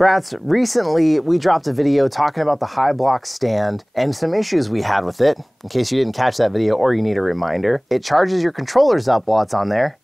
Brats, recently we dropped a video talking about the high block stand and some issues we had with it. In case you didn't catch that video or you need a reminder, it charges your controllers up while it's on there.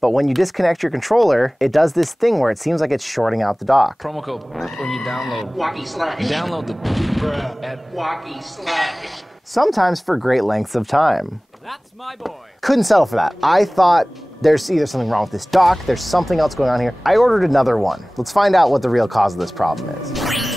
But when you disconnect your controller, it does this thing where it seems like it's shorting out the dock. Promo code when you download. Wacky slash. Download the At Wacky slash. Sometimes for great lengths of time. That's my boy. Couldn't settle for that. I thought there's either something wrong with this dock, there's something else going on here. I ordered another one. Let's find out what the real cause of this problem is.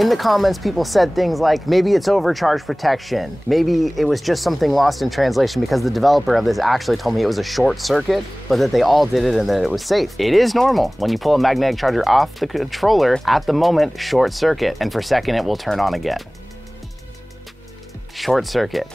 In the comments, people said things like, maybe it's overcharge protection. Maybe it was just something lost in translation because the developer of this actually told me it was a short circuit, but that they all did it and that it was safe. It is normal. When you pull a magnetic charger off the controller, at the moment, short circuit, and for a second it will turn on again. Short circuit.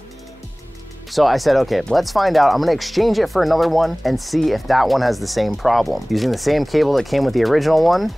So I said, okay, let's find out. I'm gonna exchange it for another one and see if that one has the same problem. Using the same cable that came with the original one,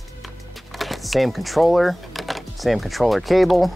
same controller, same controller cable,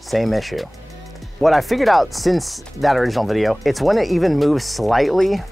same issue. What I figured out since that original video, it's when it even moves slightly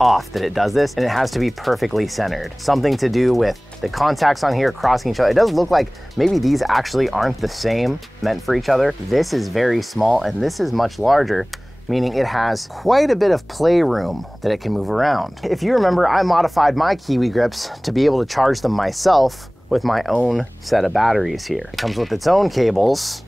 off that it does this, and it has to be perfectly centered. Something to do with the contacts on here crossing each other. It does look like maybe these actually aren't the same meant for each other. This is very small and this is much larger, meaning it has quite a bit of playroom that it can move around. If you remember, I modified my Kiwi grips to be able to charge them myself with my own set of batteries here. It comes with its own cables.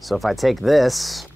So if I take this,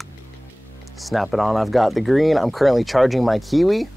snap it on, I've got the green. I'm currently charging my Kiwi.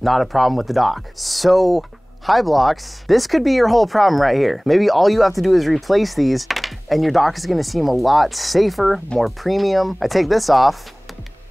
Not a problem with the dock. So HiBloks, this could be your whole problem right here. Maybe all you have to do is replace these and your dock is gonna seem a lot safer, more premium. I take this off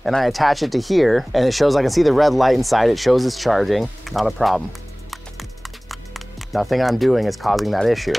and I attach it to here and it shows, I can see the red light inside, it shows it's charging, not a problem. Nothing I'm doing is causing that issue.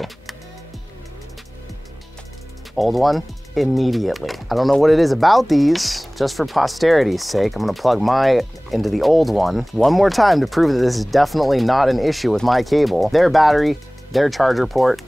Old one, immediately. I don't know what it is about these, just for posterity's sake, I'm gonna plug my into the old one one more time to prove that this is definitely not an issue with my cable. Their battery, their charger port,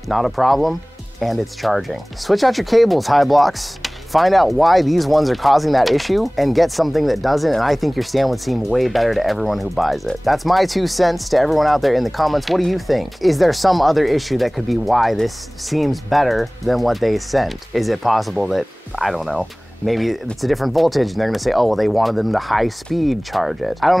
not a problem, and it's charging. Switch out your cables, HiBloks. Find out why these ones are causing that issue and get something that doesn't, and I think your stand would seem way better to everyone who buys it. That's my two cents to everyone out there in the comments. What do you think? Is there some other issue that could be why this seems better than what they sent? Is it possible that, I don't know, maybe it's a different voltage and they're gonna say, oh, well, they wanted them to high speed charge it. I don't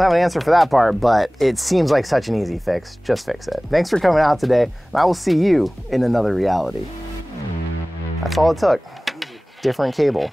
have an answer for that part, but it seems like such an easy fix. Just fix it. Thanks for coming out today, and I will see you in another reality. That's all it took. Different cable.